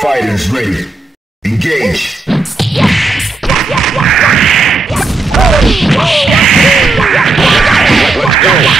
Fighters ready. Engage. Let's go. Let's go.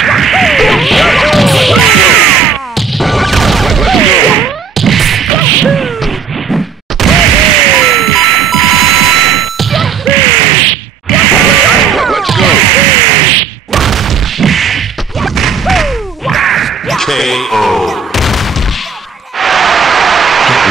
KO.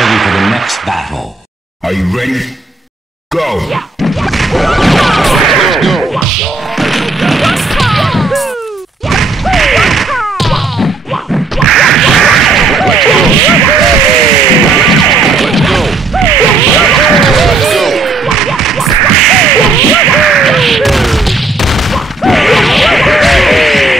Ready for the next battle. Are you ready? Go. Let's